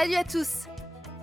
Salut à tous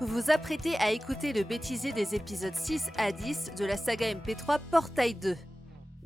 Vous vous apprêtez à écouter le bêtisier des épisodes 6 à 10 de la saga MP3 Portail 2.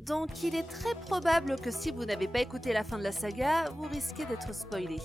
Donc il est très probable que si vous n'avez pas écouté la fin de la saga, vous risquez d'être spoilé.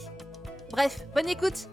Bref, bonne écoute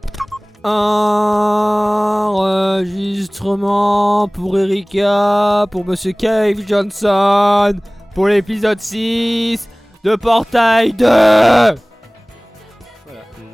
Enregistrement pour Erika, pour Monsieur Cave Johnson, pour l'épisode 6 de Portail 2 Voilà,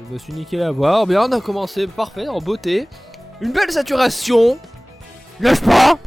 je me suis niqué la voix. Bien, on a commencé parfait, en beauté. Une belle saturation, n'est-ce pas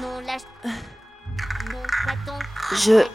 Non, lâche. Non, bâton. Je-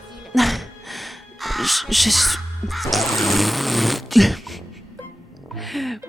Je, je suis...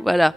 voilà.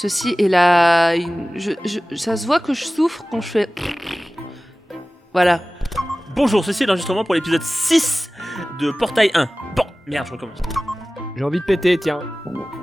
Ceci est la... une- je- je- ça se voit que je souffre quand je fais... Voilà. Bonjour, ceci est l'enregistrement pour l'épisode 6 de Portail 1. Bon, merde, je recommence. J'ai envie de péter, tiens.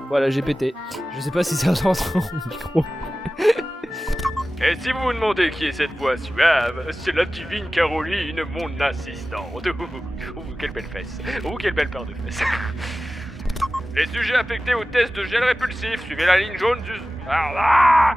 Voilà, j'ai pété. Je sais pas si ça s'entend au micro. Et si vous vous demandez qui est cette voix suave, c'est la divine Caroline, mon assistante. Ouh, quelle belle fesse. Ouh, quelle belle paire de fesses. Les sujets affectés au test de gel répulsif, suivez la ligne jaune du... Ah,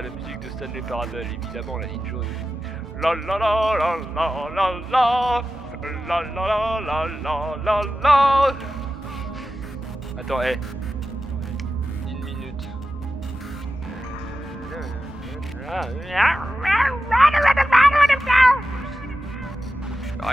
la musique de Stanley Parable, évidemment, la ligne jaune. La la la la la la la La la la la la la Attends, hé. Une minute.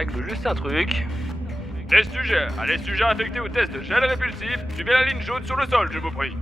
Je juste un truc. Les sujets, ah, les sujets affectés au test de gel répulsif, suivez la ligne jaune sur le sol, je vous prie.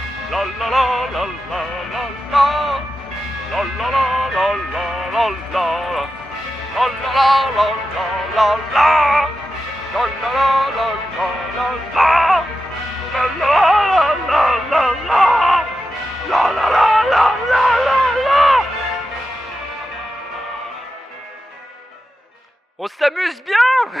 On s'amuse bien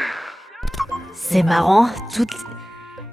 C'est marrant, tout.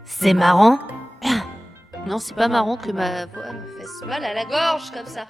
C'est marrant. Non, c'est pas marrant que ma voix me fasse mal à la gorge comme ça.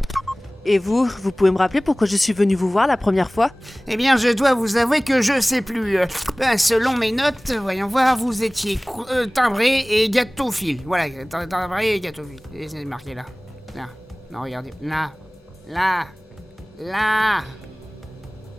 Et vous, vous pouvez me rappeler pourquoi je suis venue vous voir la première fois? Eh bien, je dois vous avouer que je sais plus. Ben, selon mes notes, voyons voir, vous étiez euh, timbré et gâteauphile. Voilà, tim- timbré et gâteauphile. Et c'est marqué là. Là. Non, regardez. Là. Là. Là.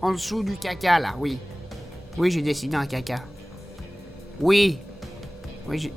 En dessous du caca, là, oui. Oui, j'ai dessiné un caca. Oui. Oui, j'ai...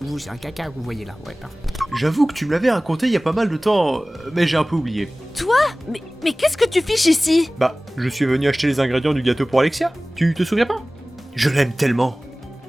Vous, c'est un caca que vous voyez là. Ouais, parfait. J'avoue que tu me l'avais raconté il y a pas mal de temps, mais j'ai un peu oublié. Mais, mais qu'est-ce que tu fiches ici? Bah, je suis venu acheter les ingrédients du gâteau pour Alexia. Tu te souviens pas? Je l'aime tellement.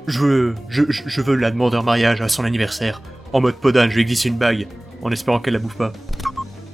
Je veux, je, je, je veux la demander en mariage à son anniversaire. En mode podane, je lui ai glissé une bague, en espérant qu'elle la bouffe pas.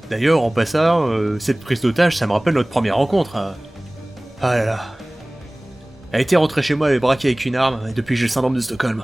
D'ailleurs, en passant, euh, cette prise d'otage, ça me rappelle notre première rencontre. hein. Ah là là. Elle était rentrée chez moi et braquée avec une arme, et depuis j'ai le syndrome de Stockholm.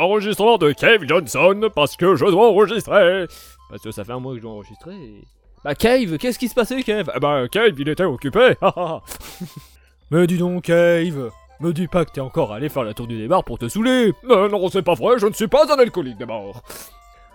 Enregistrement de Cave Johnson parce que je dois enregistrer. Parce que ça fait un mois que je dois enregistrer. et- Bah Cave, qu'est-ce qui se passait Cave Ah bah Cave, il était occupé. Mais dis donc Cave, me dis pas que t'es encore allé faire la tour du débar pour te saouler. Mais non, c'est pas vrai, je ne suis pas un alcoolique d'abord.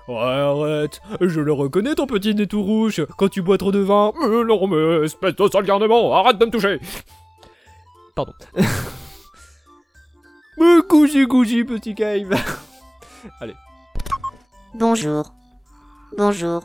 Ouais, arrête, je le reconnais ton petit nez tout rouge quand tu bois trop de vin. Mais non, mais espèce de sale garnement, arrête de me toucher. Pardon. Mais couchi couchi petit Cave. Bonjour. Bonjour.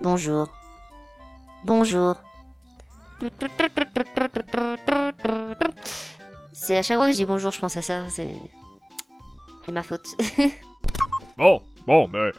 Bonjour. Bonjour. C'est à chaque fois que je dis bonjour, je pense à ça. C'est. C'est ma faute. Bon, bon, mais...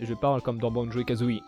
Je parle comme dans Banjo et Kazooie.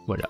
Voilà.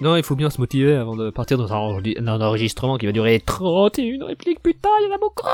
Non, il faut bien se motiver avant de partir dans un, enregistrement qui va durer 31 répliques. Putain, il y en a beaucoup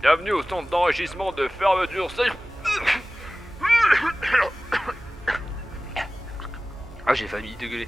Bienvenue au centre d'enregistrement de fermeture. C'est- Ah, j'ai failli dégueuler.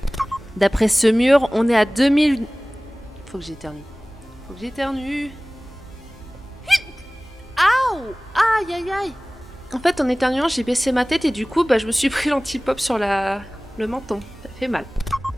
D'après ce mur, on est à 2000... Faut que j'éternue. Faut que j'éternue. Aïe aïe aïe En fait, en éternuant, j'ai baissé ma tête et du coup, bah, je me suis pris l'anti-pop sur la... le menton. Ça fait mal.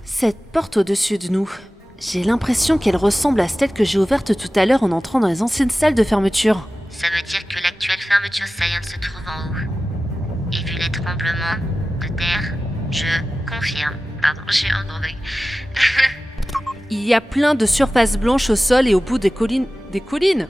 Cette porte au-dessus de nous, j'ai l'impression qu'elle ressemble à celle que j'ai ouverte tout à l'heure en entrant dans les anciennes salles de fermeture. Ça veut dire que l'actuelle fermeture Science se trouve en haut. Et vu les tremblements de terre, je confirme. Pardon, j'ai un grand bug. Il y a plein de surfaces blanches au sol et au bout des collines. Des collines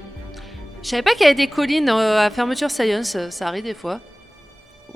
Je savais pas qu'il y avait des collines euh, à fermeture Science, euh, ça arrive des fois.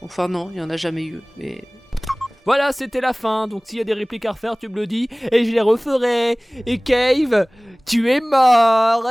Enfin non, il y en a jamais eu, mais... Voilà, c'était la fin. Donc s'il y a des répliques à refaire, tu me le dis et je les referai. Et Cave, tu es mort.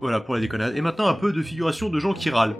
Voilà pour la déconnade. Et maintenant un peu de figuration de gens qui râlent.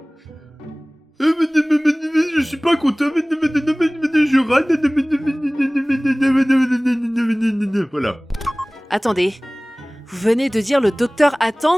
Je suis pas content. Je râle. Voilà. Attendez, vous venez de dire le docteur attend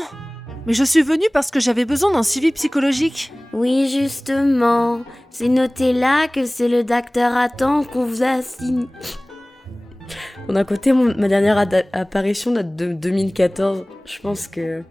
Mais je suis venue parce que j'avais besoin d'un suivi psychologique. Oui, justement. C'est noté là que c'est le docteur Attend qu'on vous a assigné. On a côté mon- ma dernière apparition date de 2014. Je pense que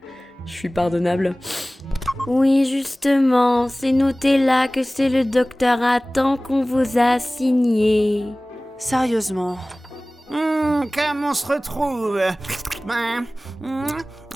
je suis pardonnable. Oui, justement. C'est noté là que c'est le docteur Attend qu'on vous a assigné. Sérieusement. Hum, comme on se retrouve? Ben, hum,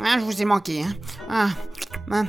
hein, je vous ai manqué. Hein. Ah,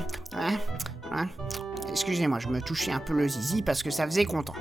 hein. Excusez-moi, je me touchais un peu le zizi parce que ça faisait content.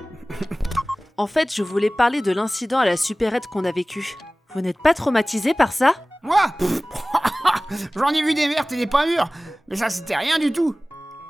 En fait, je voulais parler de l'incident à la supérette qu'on a vécu. Vous n'êtes pas traumatisé par ça? Moi? J'en ai vu des vertes et des pas mûres, mais ça c'était rien du tout.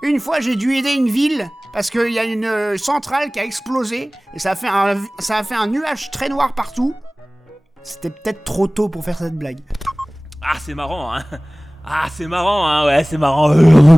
Une fois j'ai dû aider une ville parce qu'il y a une euh, centrale qui a explosé et ça a, fait un, ça a fait un nuage très noir partout. C'était peut-être trop tôt pour faire cette blague. Ah, c'est marrant, hein. Ah, c'est marrant, hein. Ouais, c'est marrant. Euh.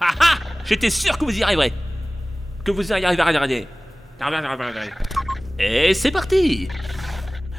Ah ah J'étais sûr que vous y arriverez. Que vous y arriverez. Et c'est parti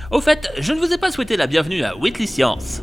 Au fait, je ne vous ai pas souhaité la bienvenue à Whitley Science.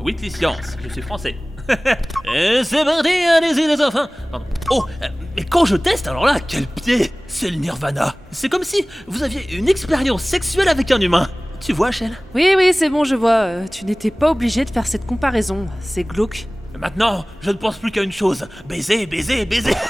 Whitley Science, je suis français. Et c'est parti, allez-y les enfants Pardon. Oh, euh, mais quand je teste, alors là, quel pied C'est le nirvana C'est comme si vous aviez une expérience sexuelle avec un humain Tu vois, Shell? Oui, oui, c'est bon, je vois. Euh, tu n'étais pas obligé de faire cette comparaison. C'est glauque. Maintenant, je ne pense plus qu'à une chose. Baiser, baiser, baiser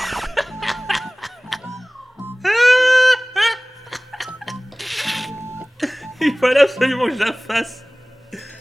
Il fallait absolument que je la fasse.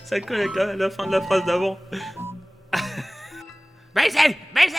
Ça colle avec la, la fin de la phrase d'avant. baiser, baiser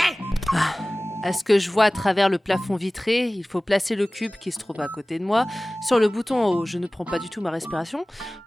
À ce que je vois à travers le plafond vitré, il faut placer le cube qui se trouve à côté de moi sur le bouton en haut. Je ne prends pas du tout ma respiration.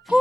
Ouh.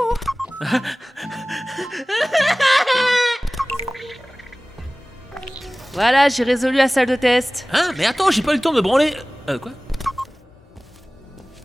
voilà, j'ai résolu la salle de test. Hein Mais attends, j'ai pas eu le temps de me branler. Euh, quoi?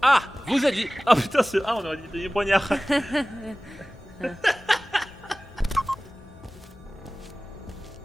Ah Vous êtes... Ah putain, c'est... Ah, on aurait dit des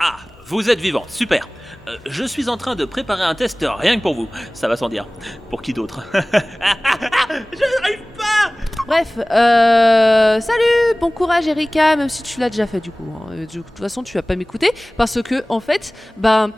ah, vous êtes vivante, super. Euh, je suis en train de préparer un test rien que pour vous. Ça va sans dire. Pour qui d'autre Je n'arrive pas Bref, euh, salut, bon courage Erika, même si tu l'as déjà fait du coup. hein. Euh, De toute façon, tu vas pas m'écouter parce que en fait, bah,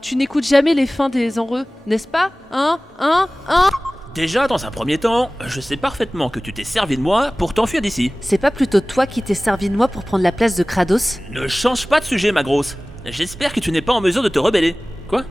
tu n'écoutes jamais les fins des enreux, n'est-ce pas? Hein? Hein? Hein? Déjà, dans un premier temps, je sais parfaitement que tu t'es servi de moi pour t'enfuir d'ici. C'est pas plutôt toi qui t'es servi de moi pour prendre la place de Kratos? Ne change pas de sujet, ma grosse. J'espère que tu n'es pas en mesure de te rebeller. Quoi?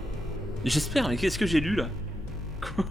J'espère, mais qu'est-ce que j'ai lu là? Quoi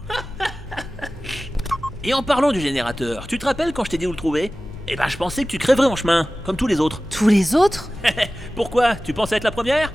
Et en parlant du générateur, tu te rappelles quand je t'ai dit où le trouver? Eh ben, je pensais que tu crèverais en chemin, comme tous les autres. Tous les autres? Pourquoi? Tu pensais être la première?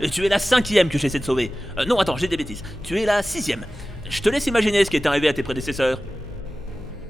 Et Tu es la cinquième que j'essaie de sauver. Euh, non, attends, j'ai des bêtises. Tu es la sixième. Je te laisse imaginer ce qui est arrivé à tes prédécesseurs.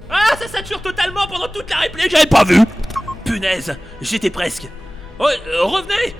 Ah, ça sature totalement pendant toute la réplique, j'avais pas vu Punaise, j'étais presque. Oh, euh, revenez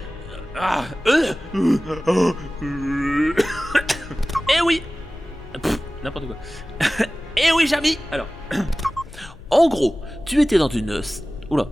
Ah, euh. Eh oui N'importe quoi. Eh oui, Jamy Alors, en gros, tu étais dans une... Oula.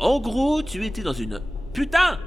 En gros, tu étais dans une... Putain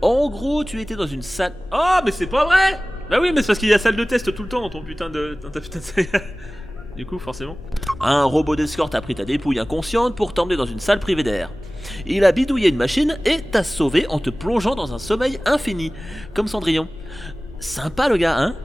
En gros, tu étais dans une salle... Oh, mais c'est pas vrai Bah oui, mais c'est parce qu'il y a salle de test tout le temps dans ton putain de... Dans ta putain de. Du coup, forcément. Un robot d'escorte a pris ta dépouille inconsciente pour t'emmener dans une salle privée d'air. Il a bidouillé une machine et t'a sauvé en te plongeant dans un sommeil infini, comme Cendrillon. Sympa le gars, hein?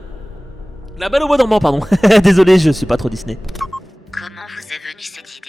La balle au bois dormant, pardon. Désolé, je suis pas trop Disney. Comment vous est venue cette idée?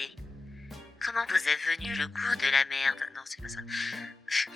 Comment vous est venu le goût de la merde? Non, c'est pas ça.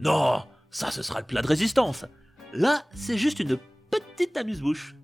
Non, ça ce sera le plat de résistance. Là, c'est juste une petite amuse-bouche.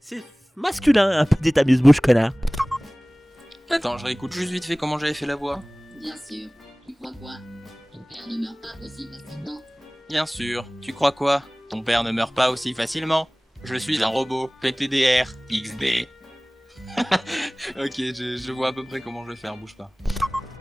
C'est masculin, un petit amuse-bouche, connard. Attends, je réécoute juste vite fait comment j'avais fait la voix. Bien sûr. Tu crois quoi? Ton père ne meurt pas aussi facilement. Bien sûr. Tu crois quoi? Ton père ne meurt pas aussi facilement. Je suis un robot. PTDR XD. ok, je, je vois à peu près comment je vais faire, bouge pas.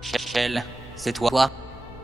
Shell, c'est toi.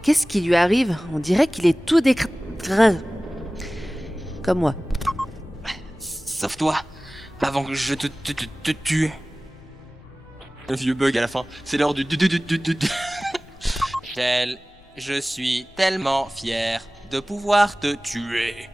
Qu'est-ce qui lui arrive? On dirait qu'il est tout décr... Comme moi. Sauve-toi. Avant que je te, te, te, te tue. Le vieux bug à la fin. C'est l'heure du... du, du, du, je suis tellement fier de pouvoir te tuer.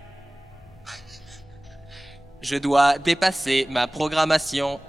Je dois dépasser ma programmation.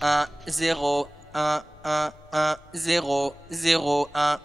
1, 0, 1, 1, 1, 0, 0, 1,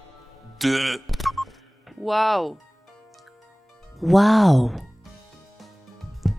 2. Waouh. Waouh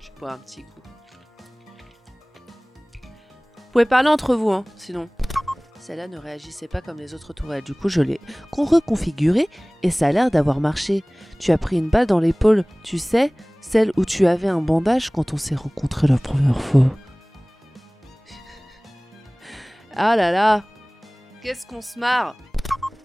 Je bois un petit coup. Vous pouvez parler entre vous, hein, sinon. Celle-là ne réagissait pas comme les autres tourelles. Du coup, je l'ai con- reconfigurée et ça a l'air d'avoir marché. Tu as pris une balle dans l'épaule, tu sais, celle où tu avais un bandage quand on s'est rencontrés la première fois. ah là là Qu'est-ce qu'on se marre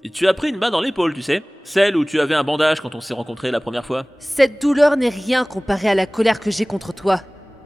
Et tu as pris une balle dans l'épaule, tu sais. Celle où tu avais un bandage quand on s'est rencontrés la première fois. Cette douleur n'est rien comparée à la colère que j'ai contre toi.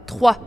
3.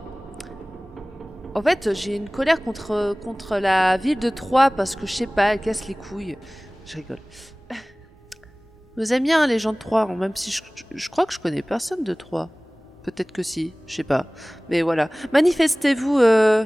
En fait, j'ai une colère contre, contre la ville de Troyes parce que je sais pas, elle casse les couilles. Je rigole. Nous aime bien les gens de Troyes, hein, même si je, je- crois que je connais personne de Troyes. Peut-être que si, je sais pas. Mais voilà. Manifestez-vous euh,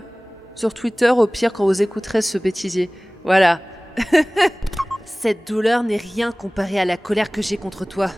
sur Twitter au pire quand vous écouterez ce bêtisier. Voilà. Cette douleur n'est rien comparée à la colère que j'ai contre toi.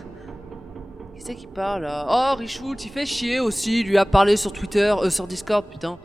Qui c'est qui parle Oh, Richoult, il fait chier aussi. Il lui a parlé sur Twitter, euh, sur Discord, putain.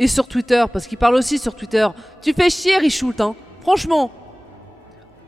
Et sur Twitter, parce qu'il parle aussi sur Twitter. Tu fais chier, Richoult, hein. Franchement.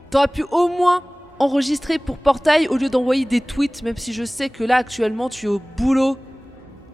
T'aurais pu au moins enregistrer pour Portail au lieu d'envoyer des tweets, même si je sais que là, actuellement, tu es au boulot.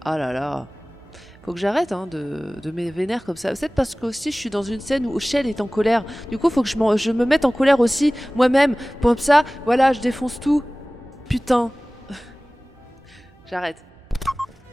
Ah là là. Faut que j'arrête hein, de, de comme ça. Peut-être parce que aussi je suis dans une scène où Shell est en colère. Du coup, faut que je, je me mette en colère aussi moi-même. Comme ça, voilà, je défonce tout. Putain. J'arrête.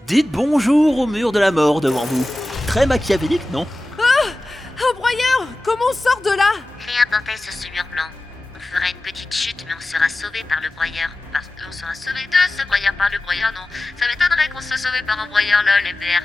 Dites bonjour au mur de la mort devant vous. Très machiavélique, non Un broyeur Comment on sort de là Rien d'intègre sur ce mur blanc. On fera une petite chute, mais on sera sauvé par le broyeur. Parce qu'on sera sauvé de ce broyeur par le broyeur, non. Ça m'étonnerait qu'on soit sauvé par un broyeur, lol, MDR.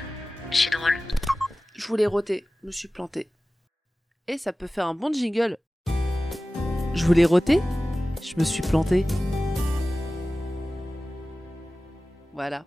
Je suis drôle. Je voulais roter, je me suis planté. Et ça peut faire un bon jingle. Je voulais roter, je me suis planté. Voilà.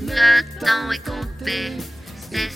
Le temps est compté.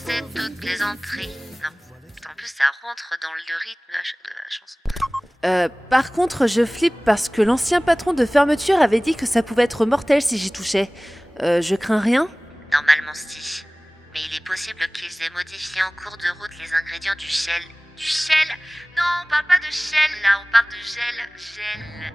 C'est toutes les entrées. Non. En plus, ça rentre dans le rythme de la ch- de la chanson. Euh, par contre, je flippe parce que l'ancien patron de fermeture avait dit que ça pouvait être mortel si j'y touchais. Euh, je crains rien Normalement, si. Mais il est possible qu'ils aient modifié en cours de route les ingrédients du shell. Du shell Non, on parle pas de shell là, on parle de gel. Gel.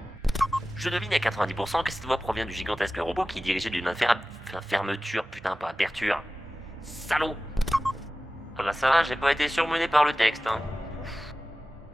Je devine à 90% que cette voix provient du gigantesque robot qui dirigeait d'une fer- fer- fermeture, putain, pas aperture. Salaud Ah bah ça va, j'ai pas été surmené par le texte, hein.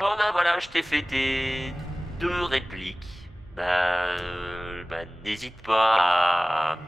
Oh bah voilà, je t'ai fait tes deux répliques. Bah, euh, bah n'hésite pas à...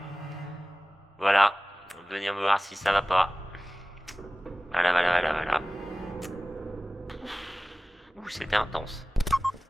Voilà, venir me voir si ça va pas. Voilà, voilà, voilà, voilà. Ouh, c'était intense.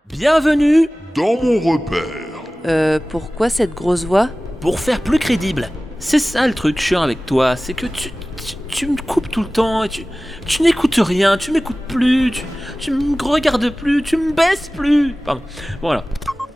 Bienvenue Dans mon repère. Euh, pourquoi cette grosse voix? Pour faire plus crédible. C'est ça le truc chiant avec toi, c'est que tu, tu, tu me coupes tout le temps et tu, tu n'écoutes rien, tu m'écoutes plus, tu, tu me regardes plus, tu me baisses plus. Pardon. Voilà.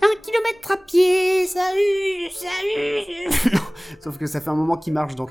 Un kilomètre à pied, salut, salut. sauf que ça fait un moment qu'ils marchent donc.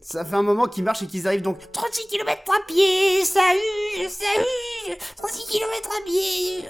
Ça fait un moment qu'ils marchent et qu'ils arrivent donc 36 km à pied, salut, salut, 36 km à pied.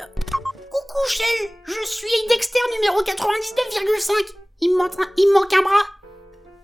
Coucou Shell, je suis Dexter numéro 99,5. Il me, manque un, il me manque un bras.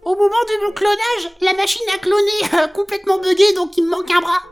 Au moment de mon clonage, la machine a cloné euh, complètement buggé donc il me manque un bras.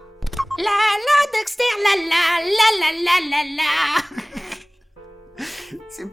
La la Dexter, la la la la la la la. C'est-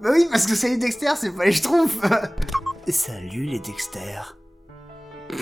Bah oui, parce que c'est les Dexter, c'est pas les Schtroumpfs Salut les Dexter.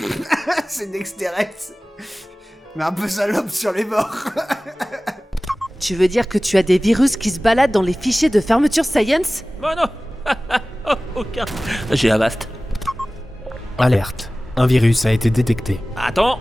c'est Dexterex. Mais un peu salope sur les bords. Tu veux dire que tu as des virus qui se baladent dans les fichiers de fermeture Science? Bon non Aucun. J'ai Avast. Alerte. Un virus a été détecté. Attends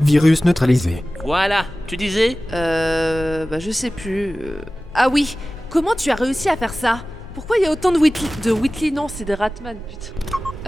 Virus neutralisé. Voilà, tu disais Euh. Bah, je sais plus. euh. Ah oui Comment tu as réussi à faire ça? Pourquoi il y a autant de Whitley De Whitley, non, c'est des Ratman, putain.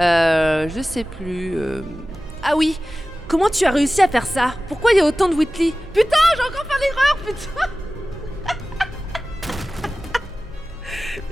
Euh. Je sais plus. euh. Ah oui Comment tu as réussi à faire ça? Pourquoi il y a autant de Whitley Putain, j'ai encore fait l'erreur, putain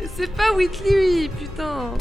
C'est pas Whitley, oui, putain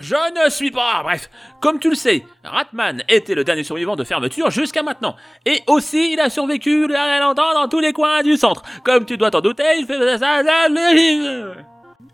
Je ne suis pas. Bref, comme tu le sais, Ratman était le dernier survivant de fermeture jusqu'à maintenant. Et aussi, il a survécu longtemps dans tous les coins du centre. Comme tu dois t'en douter, il fait ça.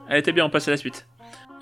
Elle était bien, on passe à la suite.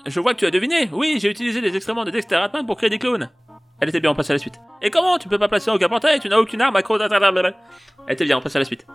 Je vois que tu as deviné. Oui, j'ai utilisé les excréments de Dexter Ratman pour créer des clones. Elle était bien, on passe à la suite. Et comment Tu peux pas placer aucun portail, tu n'as aucune arme à. Elle était bien, on passe à la suite.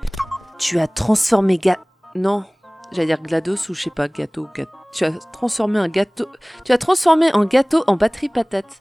Tu as transformé Ga... Non, j'allais dire GLaDOS ou je sais pas, gâteau, gâteau. Tu as transformé un gâteau... Tu as transformé un gâteau en batterie patate.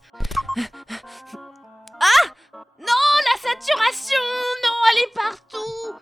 Ah Non, la saturation Non, elle est partout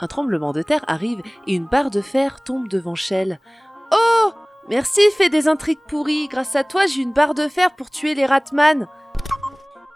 Un tremblement de terre arrive et une barre de fer tombe devant Shell. Oh Merci, fait des intrigues pourries. Grâce à toi, j'ai une barre de fer pour tuer les Ratman.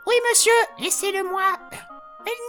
Oui, monsieur, laissez-le-moi.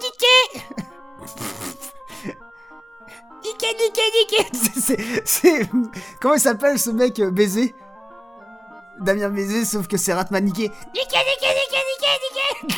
Niquez Niquez, niquez, niquez C'est- C'est... Comment il s'appelle ce mec euh, Baiser Damien Baiser, sauf que c'est Ratman Niqué. Niquez, niquez, niquez, niquez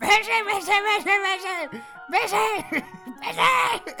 Baiser, baiser, baiser, baiser Baiser Baiser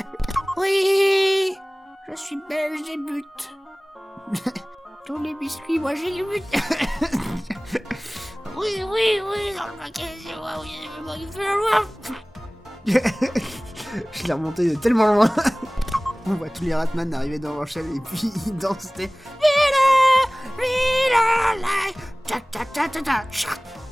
Oui Je suis belge, j'ai but. Tous les biscuits, moi j'ai le but. oui, oui, oui, dans le paquet, c'est moi, oui, c'est moi qui fais la loi. Je l'ai remonté de tellement loin. On voit tous les Ratman arriver dans Rochelle et puis ils dansent.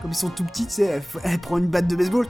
Comme ils sont tout petits, tu sais, elle, prend une batte de baseball.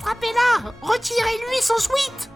Attrapez-la Retirez-lui son sweat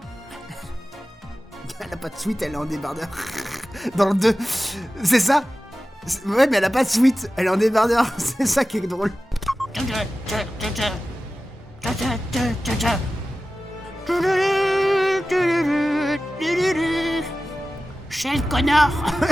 Elle a pas de sweat, elle est en débardeur. Dans le 2. C'est ça? Ouais, mais elle a pas de sweat, elle est en débardeur. C'est ça qui est drôle. Shell Connor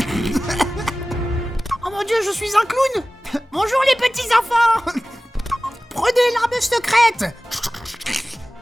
Oh mon dieu, je suis un clown. Bonjour les petits enfants. Prenez l'arme secrète.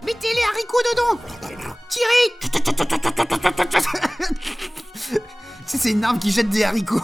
Mettez les haricots dedans. Tirez c'est une arme qui jette des haricots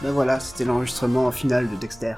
Ben voilà, c'était l'enregistrement final de Dexter.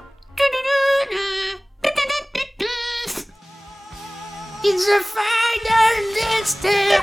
It's the final Dexter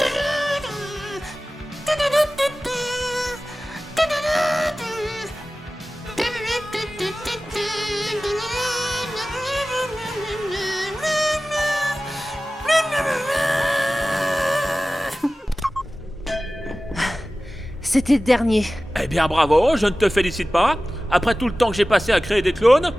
C'était le dernier. Eh bien bravo, je ne te félicite pas. Après tout le temps que j'ai passé à créer des clones.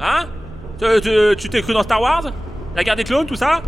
Hein Tu- t'es cru dans Star Wars? La guerre des clones, tout ça?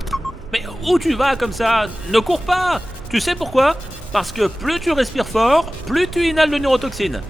Mais où tu vas comme ça? Ne cours pas Tu sais pourquoi? Parce que plus tu respires fort, plus tu inhales de neurotoxines.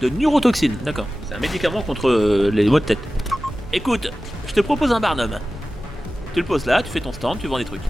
De neurotoxines, d'accord. C'est un médicament contre euh, les maux de tête. Écoute, je te propose un barnum. Tu le poses là, tu fais ton stand, tu vends des trucs.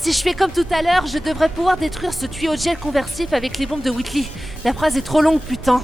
Si je fais comme tout à l'heure, je devrais pouvoir détruire ce tuyau de gel conversif avec les bombes de Whitley. La phrase est trop longue, putain.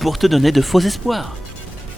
Pour te donner de faux espoirs.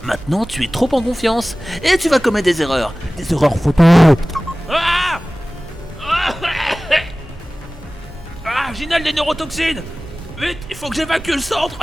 Maintenant, tu es trop en confiance et tu vas commettre des erreurs. Des erreurs photos. Ah Ah, j'inhale des neurotoxines Vite, il faut que j'évacue le centre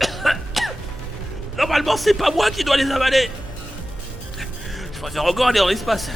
Normalement, c'est pas moi qui dois les avaler Je préfère encore aller dans l'espace.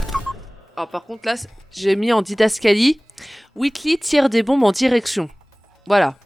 Alors par contre là, j'ai mis en didascalie. Whitley tire des bombes en direction. Voilà.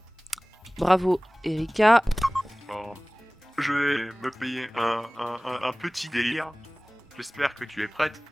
Bravo Erika. Bon, je vais me payer un- un petit délire. J'espère que tu es prête.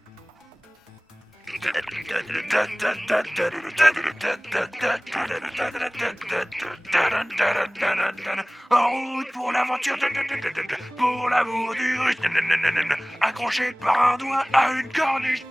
En route pour l'aventure, pour l'amour du russe, accroché par un doigt à une corniche.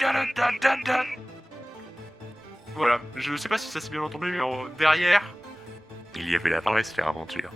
Voilà, je sais pas si ça s'est bien entendu, mais derrière, il y avait la vraie sphère aventure.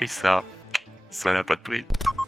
Et ça, Ça n'a pas de prix.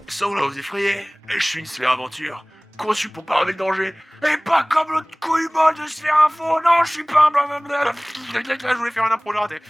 Sans vouloir vous effrayer, je suis une sphère aventure, conçue pour parader le danger. Et pas comme l'autre couille molle de sphère info, non, je suis pas un blablabla. Je voulais faire un impro, raté.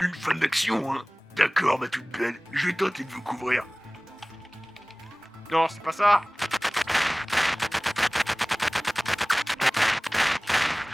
Une fan d'action, hein. D'accord, ma toute belle, je vais tenter de vous couvrir. Non, c'est pas ça.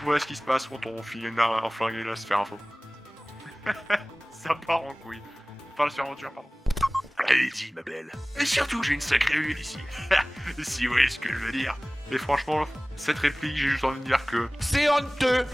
Voilà ce qui se passe quand on file une arme en flinguer la sphère info. ça part en couille. Enfin, la sphère aventure, pardon. Allez-y, ma belle. Et surtout, j'ai une sacrée huile ici. si vous voyez ce que je veux dire. Et franchement, cette réplique, j'ai juste envie de dire que. C'est honteux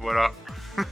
Voilà.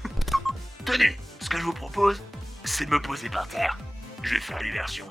Tenez, ce que je vous propose, c'est de me poser par terre. Je vais faire diversion.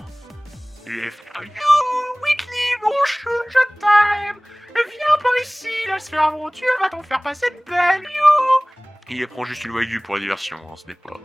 Je vais faire. You, Whitley, mon chou, je t'aime. Viens par ici, la sphère aventure va t'en faire passer de belle. You. Il prend juste une aiguë pour la diversion, hein, ce n'est pas.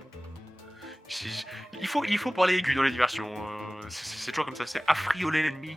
Il faut, parler aigu dans les diversions. euh, c'est- toujours comme ça, c'est affrioler l'ennemi.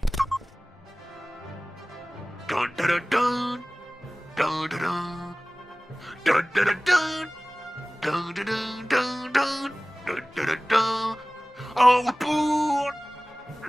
En route pour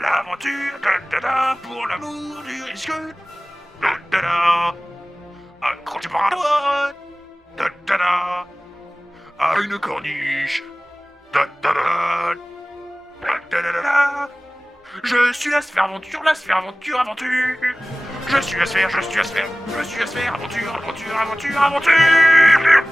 l'aventure, pour l'amour du risque. Un dun. À une corniche. Je suis la sphère aventure, la sphère aventure, aventure. Je suis la sphère, je suis la sphère, je suis la sphère, aventure, aventure, aventure, aventure.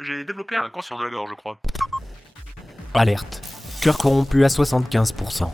J'ai développé un cancer de la gorge, je crois. Alerte. Cœur corrompu à 75%.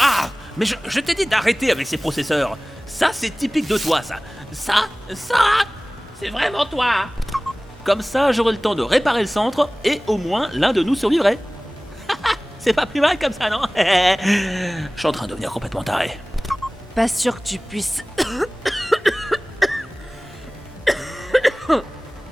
Ah Mais je, je t'ai dit d'arrêter avec ces processeurs. Ça, c'est typique de toi, ça. Ça, ça, c'est vraiment toi. Comme ça, j'aurai le temps de réparer le centre et au moins l'un de nous survivrait. c'est pas plus mal comme ça, non? Je suis en train de devenir complètement taré. Pas sûr que tu puisses.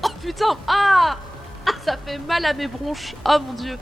Oh putain Ah Ça fait mal à mes bronches Oh mon dieu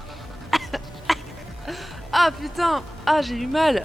Ah putain Ah j'ai eu mal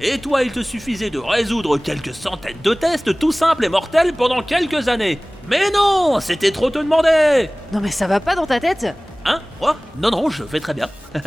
Et toi, il te suffisait de résoudre quelques centaines de tests tout simples et mortels pendant quelques années. Mais non, c'était trop te demander. Non mais ça va pas dans ta tête Hein? Quoi? Non, non, je vais très bien.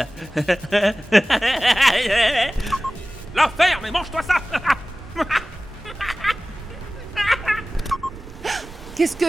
La ferme et mange-toi ça Qu'est-ce que.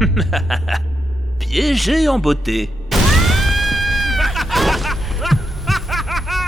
Piégé en beauté.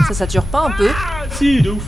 Ça sature pas un peu Si, de ouf.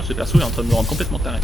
Oh, ce perso est en train de me rendre complètement taré.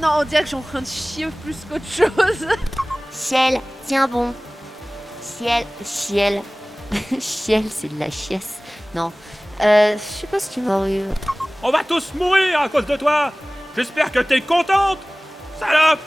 Non, on dirait que suis en train de chier plus qu'autre chose. Ciel, tiens bon. Ciel, ciel. ciel, c'est de la chiesse. Non. Euh, je sais pas ce qui m'arrive. On va tous mourir à cause de toi J'espère que t'es contente Salope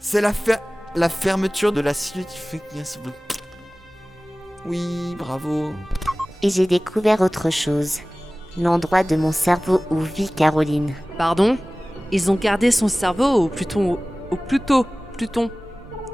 C'est la, fer- la fermeture de la cellule qui fait. Oui, bravo. Et j'ai découvert autre chose. L'endroit de mon cerveau où vit Caroline. Pardon? Ils ont gardé son cerveau au Pluton. Au, au Pluto. Pluton.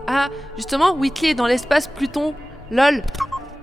Ah, justement, Whitley est dans l'espace Pluton. Lol.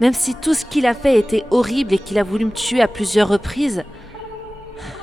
Même si tout ce qu'il a fait était horrible et qu'il a voulu me tuer à plusieurs reprises,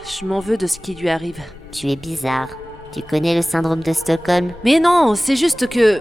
je m'en veux de ce qui lui arrive. Tu es bizarre. Tu connais le syndrome de Stockholm? Mais non, c'est juste que.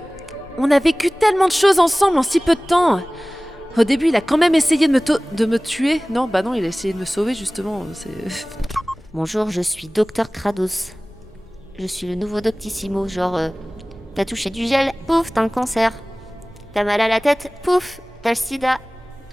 On a vécu tellement de choses ensemble en si peu de temps. Au début, il a quand même essayé de me, de me tuer. Non, bah non, il a essayé de me sauver justement. Bonjour, je suis Docteur Kratos. Je suis le nouveau Doctissimo, genre... euh, t'as touché du gel, pouf, t'as un cancer. T'as mal à la tête, pouf, t'as le sida.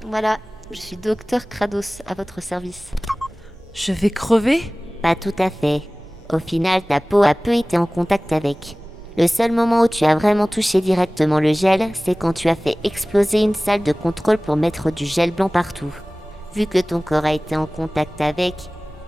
Voilà, je suis Docteur Kratos, à votre service. Je vais crever? Pas tout à fait. Au final, ta peau a peu été en contact avec. Le seul moment où tu as vraiment touché directement le gel, c'est quand tu as fait exploser une salle de contrôle pour mettre du gel blanc partout. Vu que ton corps a été en contact avec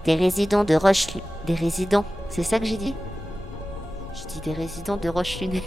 des résidents de roche... Des résidents C'est ça que j'ai dit? Je dis des résidents de roche lunaire.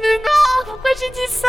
Mais non Pourquoi j'ai dit ça?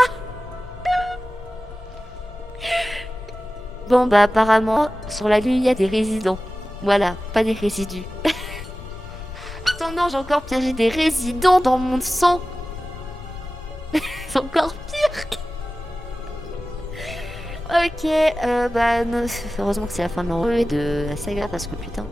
Bon bah apparemment, sur la lune, il y a des résidents. Voilà, pas des résidus. Attends, non, j'ai encore j'ai des résidents dans mon sang. C'est encore pire. ok, euh, bah, non, heureusement que c'est la fin de l'enrevue de la saga parce que putain.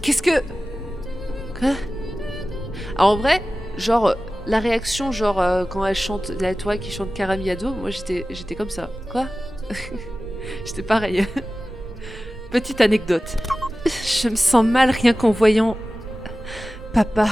Qu'est-ce que. Quoi? Ah, En vrai, genre, la réaction, genre, euh, quand elle chante, la toile qui chante Karamiado, moi j'étais, j'étais comme ça. Quoi? J'étais pareil. Petite anecdote. Je me sens mal rien qu'en voyant. Papa.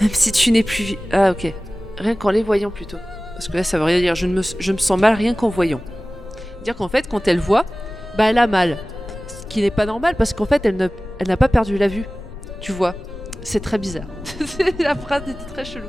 Même si tu n'es plus. Ah, ok. Rien qu'en les voyant plutôt. Parce que là, ça veut rien dire. Je, me... sens mal rien qu'en voyant. Dire qu'en fait, quand elle voit, bah elle a mal. Ce qui n'est pas normal parce qu'en fait, elle ne- elle n'a pas perdu la vue. Tu vois. C'est très bizarre. la phrase était très chelou.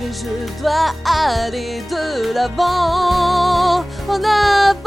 Mais je dois aller de l'avant, en avant.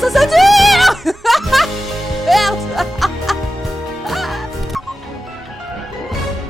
Ça, ça Merde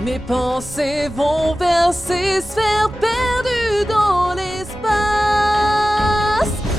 Mes pensées vont vers ces sphères perdues dans l'espace.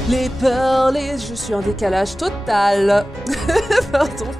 Les peurs, les... Je suis en décalage total. Pardon.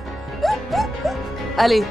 Allez.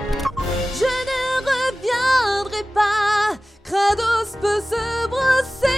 Je ne reviendrai pas. Kratos peut se brosser.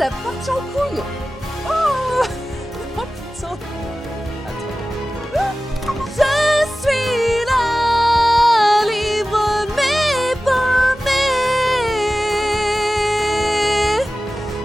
Bah voilà, parti en couille Oh Oh putain Attends. Je suis là Livre mes paumés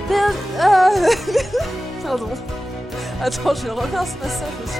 Merde ah. Pardon. Attends, je reviens ce passage aussi.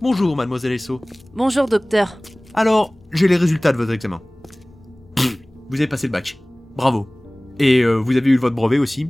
Bonjour, mademoiselle Esso. Bonjour, docteur. Alors, j'ai les résultats de votre examen. Vous avez passé le bac. Bravo. Et euh, vous avez eu votre brevet aussi.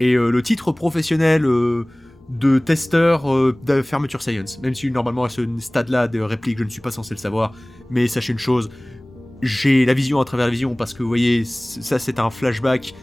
Et euh, le titre professionnel euh, de testeur de fermeture science. Même si normalement à ce stade-là de réplique, je ne suis pas censé le savoir. Mais sachez une chose, j'ai la vision à travers la vision parce que vous voyez, ça c'est un flashback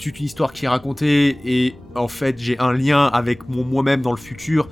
toute une histoire qui est racontée et en fait j'ai un lien avec mon moi-même dans le futur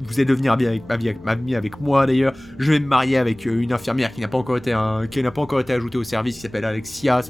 vous allez devenir ami avec, ami ami avec moi d'ailleurs. Je vais me marier avec euh, une infirmière qui n'a pas encore été qui n'a pas encore été ajoutée au service qui s'appelle Alexia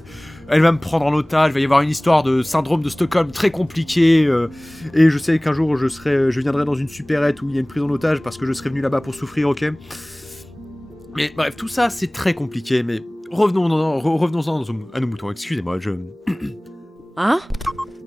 elle va me prendre en otage. Il va y avoir une histoire de syndrome de Stockholm très compliquée euh, et je sais qu'un jour je serai je viendrai dans une supérette où il y a une prise en otage parce que je serai venu là-bas pour souffrir ok? Mais bref tout ça c'est très compliqué mais revenons re- revenons-en à nos moutons. Excusez-moi je Hein?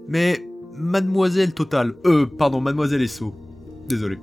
Mais Mademoiselle Total, euh, pardon, Mademoiselle Esso. Désolé.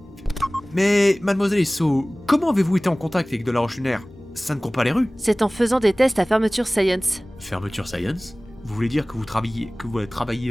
Mais Mademoiselle Esso, comment avez-vous été en contact avec de la roche lunaire? Ça ne court pas les rues. C'est en faisant des tests à Fermeture Science. Fermeture Science? Vous voulez dire que vous travaillez, que vous travaillez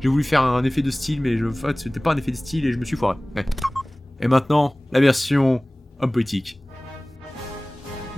J'ai voulu faire un effet de style, mais je, en fait, c'était pas un effet de style et je me suis foiré. Ouais. Et maintenant, la version homme poétique.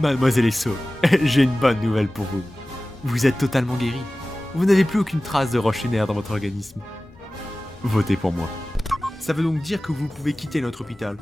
Mademoiselle Esso, j'ai une bonne nouvelle pour vous. Vous êtes totalement guéri. Vous n'avez plus aucune trace de roche lunaire dans votre organisme. Votez pour moi. Ça veut donc dire que vous pouvez quitter notre hôpital.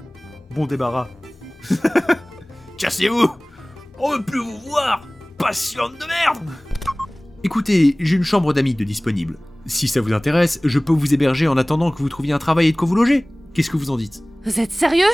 Bon débarras. Cassez-vous On veut plus vous voir Patiente de merde Écoutez, j'ai une chambre d'amis de disponible. Si ça vous intéresse, je peux vous héberger en attendant que vous trouviez un travail et de quoi vous loger. Qu'est-ce que vous en dites? Vous êtes sérieux?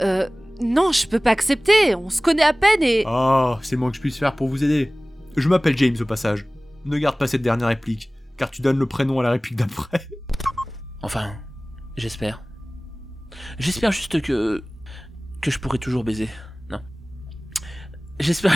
Euh. Non, je peux pas accepter. On se connaît à peine et. Oh, c'est le moins que je puisse faire pour vous aider. Je m'appelle James au passage. Ne garde pas cette dernière réplique, car tu donnes le prénom à la réplique d'après. Enfin, j'espère. J'espère juste que. que je pourrai toujours baiser. Non. J'espère.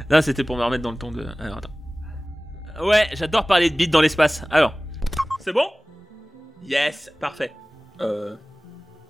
non, c'était pour me remettre dans le ton de. Alors, attends. Ouais, j'adore parler de bits dans l'espace. Alors. C'est bon? Yes, parfait. Euh.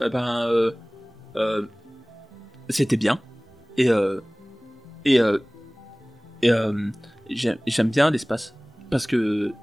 eh ben. Euh. euh, c'était bien. Et euh. Et euh. Et euh. J'aime bien l'espace. Parce que.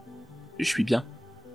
Je suis bien.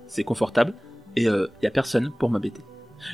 C'est confortable. Et euh, y a personne pour m'embêter.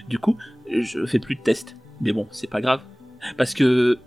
Du coup, je fais plus de tests. Mais bon, c'est pas grave. Parce que.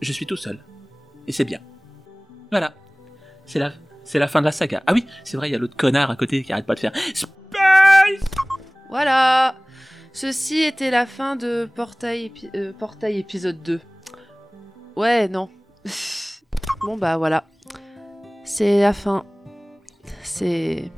Je suis tout seul. Et c'est bien. Voilà. C'est la, fin de la saga. Ah oui, c'est vrai, il y a l'autre connard à côté qui arrête pas de faire. Space Voilà. Ceci était la fin de Portail, euh, Portail épisode 2. Ouais, non. Bon bah voilà. C'est la fin. C'est...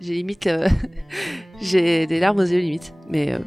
J'ai limite... euh, J'ai des larmes aux yeux limite. Mais... euh,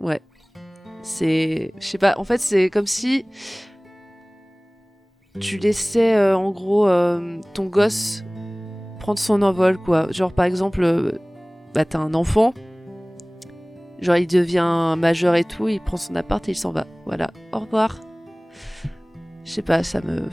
Ouais. C'est... Je sais pas, en fait c'est comme si... Tu laissais euh, en gros ton gosse prendre son envol quoi. Genre par exemple... bah, t'as un enfant Genre, il devient majeur et tout, il prend son appart et il s'en va. Voilà, au revoir. Je sais pas, ça me.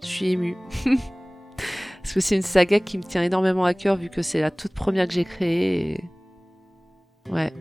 Je suis émue. Parce que c'est une saga qui me tient énormément à cœur vu que c'est la toute première que j'ai créée. et- Ouais.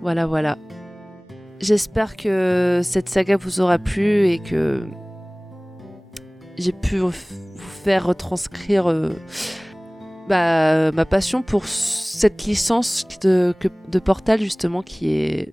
Voilà, voilà. J'espère que cette saga vous aura plu et que j'ai pu vous faire retranscrire euh, bah, ma passion pour cette licence de, Portal justement qui est...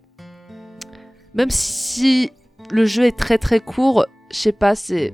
Même si le jeu est très très court, je sais pas, c'est...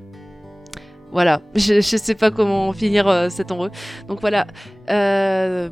Voilà, je, sais pas comment finir euh, cet envoi. Donc voilà. Euh,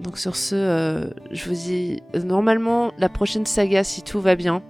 Donc sur ce, euh, je vous dis, normalement, la prochaine saga, si tout va bien,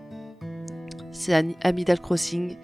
c'est Amidal Crossing.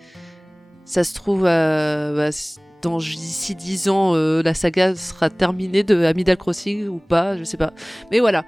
Ça se trouve, bah, dans d'ici 10 ans, la saga sera terminée de Amidal Crossing ou pas, je sais pas. Mais voilà.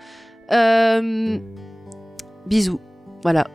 Bisous. Voilà.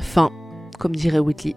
Fin, comme dirait Whitley.